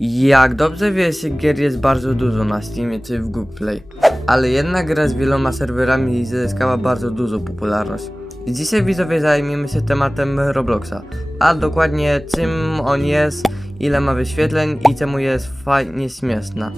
Jak dobrze wiesz, gier jest bardzo dużo na Steamie czy w Google Play, ale jedna gra z wieloma serwerami zyskała bardzo dużą popularność. Dzisiaj widzowie zajmiemy się tematem Robloxa, a dokładnie czym on jest, ile ma wyświetleń i czemu jest fajnie śmieszna.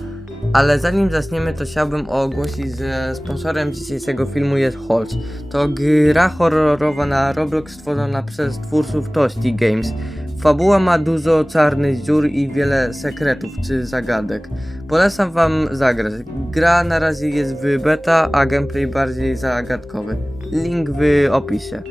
Ale zanim zaczniemy, to chciałbym ogłosić, że sponsorem dzisiejszego filmu jest Holz. To gra horrorowa na Roblox stworzona przez twórców Toasty Games. Fabuła ma dużo czarnych dziur i wiele sekretów czy zagadek. Polecam wam zagrać. Gra na razie jest w beta, a gameplay bardziej zagadkowy. Link w opisie.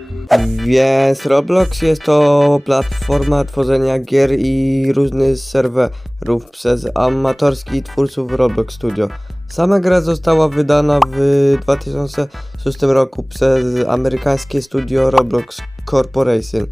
Więc Roblox jest to platforma tworzenia gier i różnych serwerów przez amatorskich twórców Roblox Studio. Sama gra została wydana w 2006 roku przez amerykańskie studio Roblox Corporation,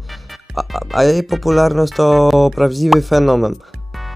a, jej popularność to prawdziwy fenomen.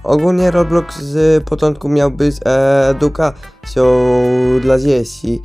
Ogólnie Roblox z początku miał być edukacją dla dzieci,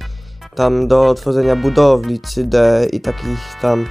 tam do tworzenia budowli 3D i takich tam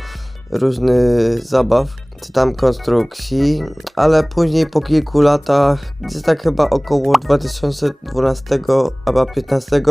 różnych zabaw, czy tam konstrukcji, ale później po kilku latach, gdzie tak chyba około 2012 albo 2015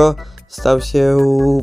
stał się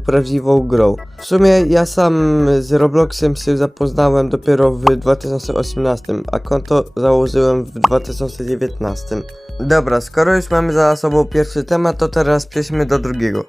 prawdziwą grą. W sumie ja sam z Robloxem się zapoznałem dopiero w 2018, a konto założyłem w 2019. Dobra, skoro już mamy za sobą pierwszy temat, to teraz przejdźmy do drugiego.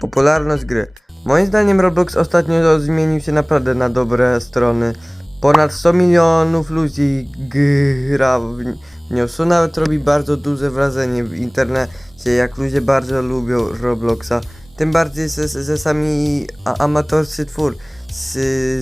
Popularność gry. Moim zdaniem Roblox ostatnio zmienił się naprawdę na dobre strony. Ponad 100 milionów ludzi gra w nią. Co nawet robi bardzo duże wrażenie w internecie, jak ludzie bardzo lubią Robloxa. Tym bardziej, że, że sami amatorscy twórcy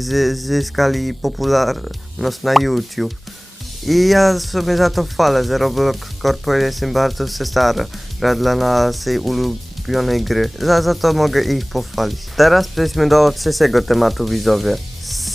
z, zyskali popularność na YouTube. I ja sobie za to chwalę, że Roblox Corporation bardzo się stara dla naszej ulubionej gry. Za, za to mogę ich pochwalić. Teraz przejdźmy do trzeciego tematu widzowie.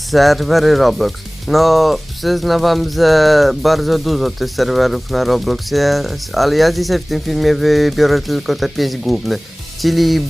Serwery Roblox. No, przyznam wam, że bardzo dużo tych serwerów na Roblox jest, ale ja dzisiaj w tym filmie wybiorę tylko te pięć głównych. Czyli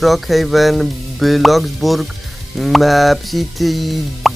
Brookhaven, Bloxburg, Map City,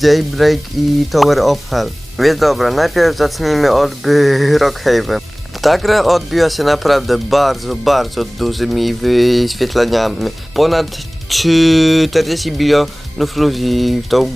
Jailbreak i Tower of Hell. Więc dobra, najpierw zacznijmy od Brookhaven. Ta gra odbiła się naprawdę bardzo, bardzo dużymi wyświetleniami. Ponad 40 bilionów ludzi w tą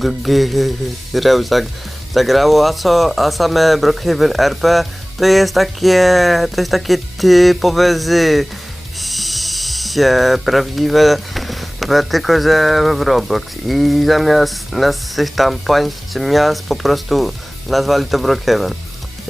grę zag zagrało, a co, a same Brookhaven RP to jest takie, to jest takie typowe z się prawdziwe, we- tylko że w Roblox i zamiast naszych tam państw czy miast po prostu nazwali to Brookhaven.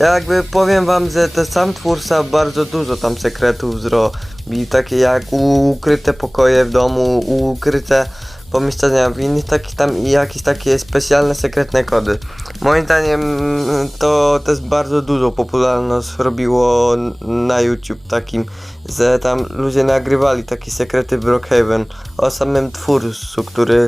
Ja jakby powiem wam, że ten sam twórca bardzo dużo tam sekretów zrobi, takie jak ukryte pokoje w domu, ukryte pomieszczenia w innych takich tam i jakieś takie specjalne sekretne kody. Moim zdaniem mm, to też bardzo dużą popularność robiło na YouTube takim, że tam ludzie nagrywali takie sekrety Brookhaven o samym twórcu, który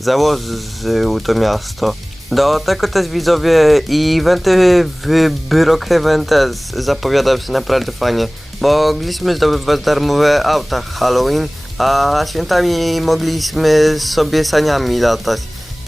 założył to miasto. Do tego też widzowie i eventy w Brookhaven też zapowiadał się naprawdę fajnie, mogliśmy zdobywać darmowe auta Halloween, a świętami mogliśmy sobie saniami latać.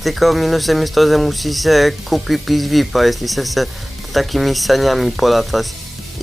Tylko minusem jest to, że musicie kupić PiS VIP-a, jeśli chce takimi saniami polatać.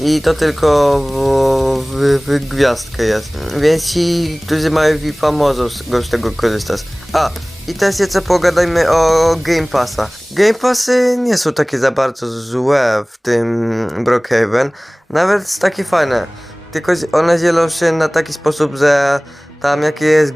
I to tylko w, w, w gwiazdkę jest. Więc ci, którzy mają VIP-a, mogą z tego korzystać. A, i teraz jeszcze pogadajmy o Game Passach. Game Passy nie są takie za bardzo złe w tym Brookhaven. Nawet takie fajne. Tylko one dzielą się na taki sposób, że tam jakie jest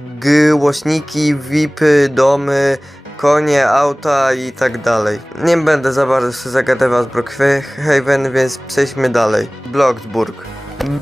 głośniki, VIPy, domy, konie, auta i tak dalej. Nie będę za bardzo się zagadywał z Brookhaven, więc przejdźmy dalej. Bloxburg.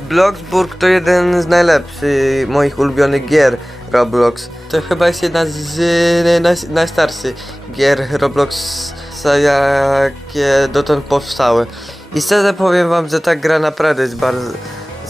Bloxburg to jeden z najlepszych moich ulubionych gier Roblox. To chyba jest jedna z naj, najstarszych gier Robloxa, jakie dotąd powstały. I szczerze powiem wam, że ta gra naprawdę jest bardzo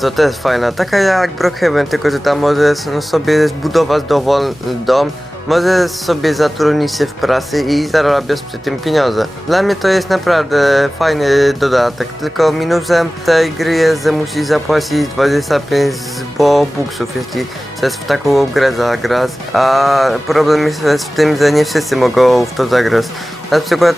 to też fajna. Taka jak Brookhaven, tylko że tam możesz no, sobie zbudować dowolny dom, możesz sobie zatrudnić się w pracy i zarabiasz przy tym pieniądze. Dla mnie to jest naprawdę fajny dodatek, tylko minusem tej gry jest, że musisz zapłacić 25 bobuksów, jeśli chcesz w taką grę zagrać, a problem jest w tym, że nie wszyscy mogą w to zagrać. Na przykład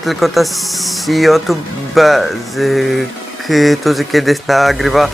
tylko ta z YouTube z którzy kiedyś nagrywali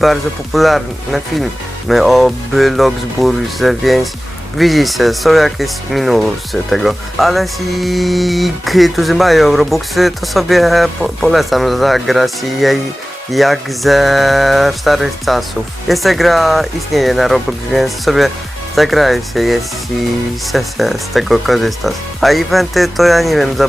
bardzo popularne filmy o Bloxburze, więc widzicie, są jakieś minusy tego. Ale ci, którzy mają Robuxy, to sobie po polecam zagrać jej jak ze starych czasów. Jest ta gra, istnieje na Roblox, więc sobie zagrajcie, jeśli chcecie z tego korzystać. A eventy to ja nie wiem za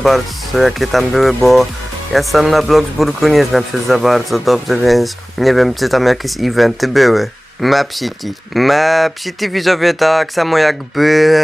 bardzo jakie tam były, bo ja sam na Bloxburgu nie znam się za bardzo dobrze, więc nie wiem czy tam jakieś eventy były. Map City. Map City widzowie tak samo jakby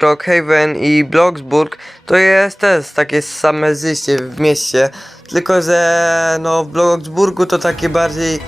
Rockhaven i Bloxburg to jest też takie same życie w mieście. Tylko, że no w Bloxburgu to takie bardziej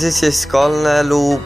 życie szkolne lub,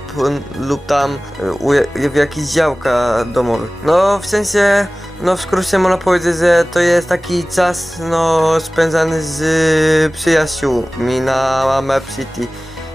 lub tam u, w jakichś działka domowych. No w sensie, no w skrócie można powiedzieć, że to jest taki czas no spędzany z przyjaciółmi na Map City.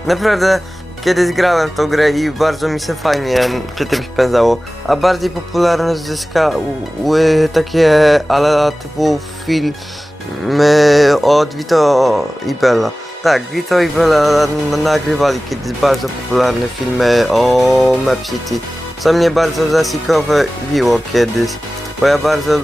Naprawdę kiedyś grałem tą grę i bardzo mi się fajnie przy tym spędzało. A bardziej popularność zyskały takie ale typu filmy od Vito i Bella. Tak, Vito i Bella nagrywali kiedyś bardzo popularne filmy o Map City, co mnie bardzo zasikowiło kiedyś, bo ja bardzo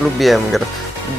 lubiłem grę.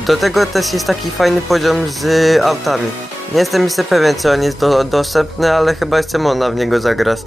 Do tego też jest taki fajny poziom z autami. Nie jestem jeszcze pewien, czy on jest do, dostępny, ale chyba jeszcze można w niego zagrać.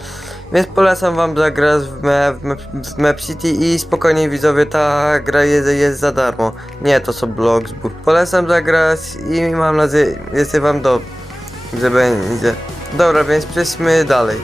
Więc polecam wam zagrać w Map, w Map, w Map City i spokojnie widzowie, ta gra jest, jest za darmo. Nie, to są blogs. Polecam zagrać i mam nadzieję, że wam dobrze będzie. Dobra, więc przejdźmy dalej.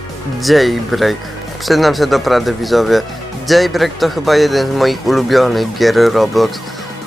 Jailbreak. Przyznam się do prawdy widzowie. Jailbreak to chyba jeden z moich ulubionych gier Roblox.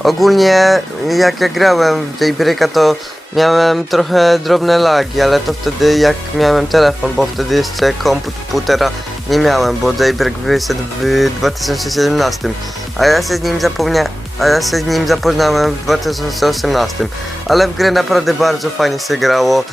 Ogólnie jak ja grałem w Jailbreaka to miałem trochę drobne lagi, ale to wtedy jak miałem telefon, bo wtedy jeszcze komputera nie miałem, bo Daybreak wyszedł w 2017, a ja się z nim zapomnia a ja się z nim zapoznałem w 2018, ale w grę naprawdę bardzo fajnie się grało.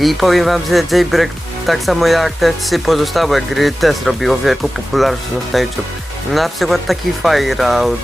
I powiem wam, że Jailbreak tak samo jak te trzy pozostałe gry też robiło wielką popularność na YouTube. Na przykład taki Fire Out,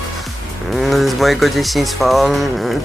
z mojego dzieciństwa. On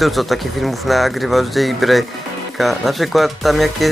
dużo takich filmów nagrywał z Jailbreaka. Na przykład tam jakieś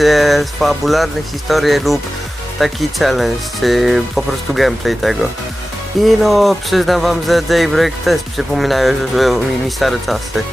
fabularne historie lub taki challenge, czy po prostu gameplay tego. I no, przyznam wam, że Daybreak też przypominają że mi, mi stare czasy.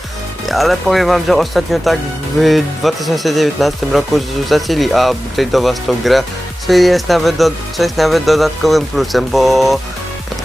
Ale powiem wam, że ostatnio tak w 2019 roku zaczęli upgrade'ować tą grę, co jest nawet, do, co jest nawet dodatkowym plusem, bo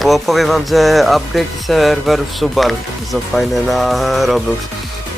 bo powiem wam, że upgrade serwerów są bardzo fajne na Roblox.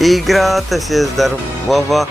I gra też jest darmowa.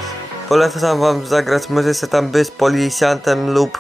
Polecam wam zagrać, możecie tam być policjantem lub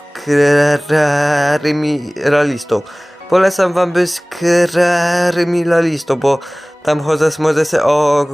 kryminalistą. Polecam wam być kryminalistą, bo tam chodzę, możecie o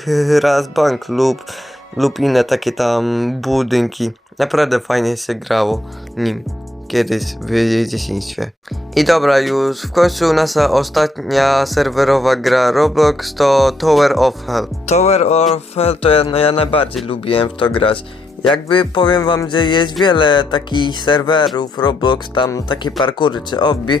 raz bank lub, lub inne takie tam budynki. Naprawdę fajnie się grało nim kiedyś w dzieciństwie. I dobra, już w końcu nasza ostatnia serwerowa gra Roblox to Tower of Hell. Tower of Hell to ja, no ja najbardziej lubiłem w to grać. Jakby powiem wam, że jest wiele takich serwerów Roblox, tam takie parkury czy obbi,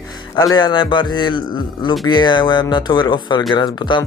ale ja najbardziej lubiłem na Tower of Hell grać, bo tam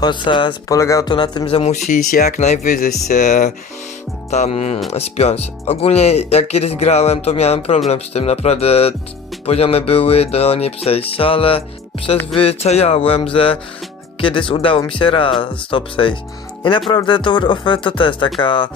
Hossas polegało to na tym, że musisz jak najwyżej się tam spiąć. Ogólnie jak kiedyś grałem, to miałem problem z tym, naprawdę poziomy były do nie przejścia, ale przyzwyczajałem, że kiedyś udało mi się raz to przejść. I naprawdę Hell to też taka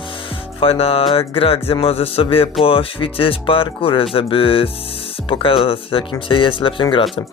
fajna gra, gdzie możesz sobie poświecić parkury, żeby pokazać jakim się jest lepszym graczem.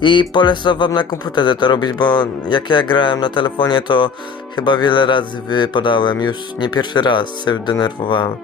I polecam wam na komputerze to robić, bo jak ja grałem na telefonie, to chyba wiele razy wypadałem, już nie pierwszy raz się denerwowałem.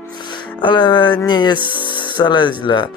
Ale nie jest wcale źle.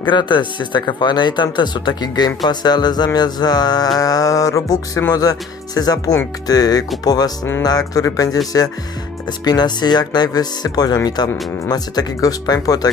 Gra też jest taka fajna i tam też są takie game passy, ale zamiast za robuxy może się za punkty kupować, na który będzie się spinać się jak najwyższy poziom i tam macie takiego spampota,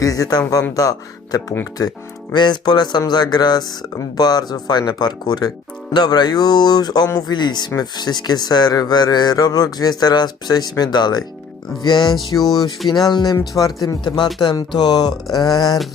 gdzie tam wam da te punkty. Więc polecam zagrać bardzo fajne parkury. Dobra, już omówiliśmy wszystkie serwery Roblox, więc teraz przejdźmy dalej. Więc już finalnym, czwartym tematem to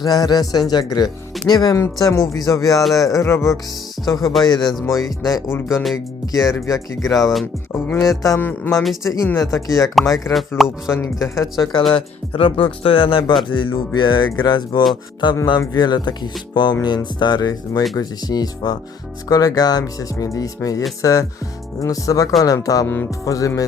re, recenzja gry. Nie wiem czemu widzowie, ale Roblox to chyba jeden z moich najulubionych gier w jakie grałem. Ogólnie tam mam jeszcze inne takie jak Minecraft lub Sonic the Hedgehog, ale Roblox to ja najbardziej lubię grać, bo tam mam wiele takich wspomnień starych z mojego dzieciństwa. Z kolegami się śmieliśmy, jeszcze no, z Sabakonem tam tworzymy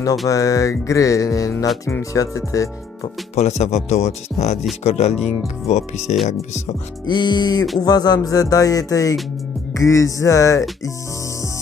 nowe gry na Team Światyty. Po, polecam wam dołączyć na Discorda, link w opisie jakby co. I uważam, że daję tej grze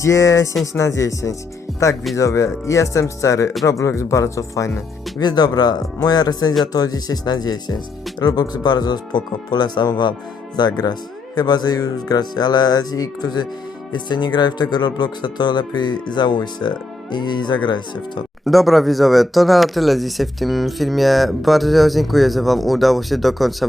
10 na 10. Tak widzowie, jestem szczery, Roblox bardzo fajny. Więc dobra, moja recenzja to 10 na 10. Roblox bardzo spoko, polecam wam zagrać. Chyba, że już gracie, ale ci, którzy jeszcze nie grają w tego Robloxa, to lepiej załóżcie i zagrajcie w to. Dobra widzowie, to na tyle dzisiaj w tym filmie. Bardzo dziękuję, że wam udało się do końca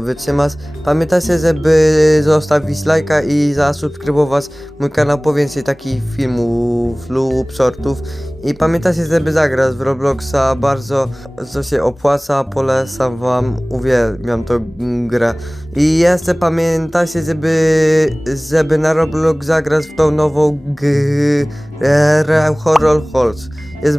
wytrzymać. Pamiętajcie, żeby zostawić lajka i zasubskrybować mój kanał po więcej takich filmów lub shortów. I pamiętajcie, żeby zagrać w Robloxa, bardzo co się opłaca, polecam wam, uwielbiam tą grę. I jeszcze pamiętajcie, żeby, żeby na Roblox zagrać w tą nową grę Horror Halls. Jest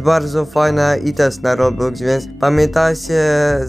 bardzo fajna i też na Roblox, więc pamiętajcie,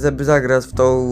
żeby zagrać w tą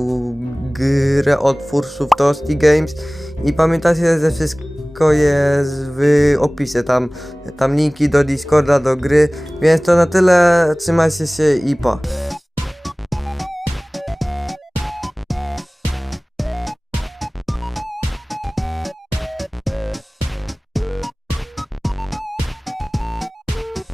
grę od twórców Toasty Games i pamiętajcie, że wszystko jest w opisie, tam, tam linki do Discorda, do gry, więc to na tyle, trzymajcie się i pa.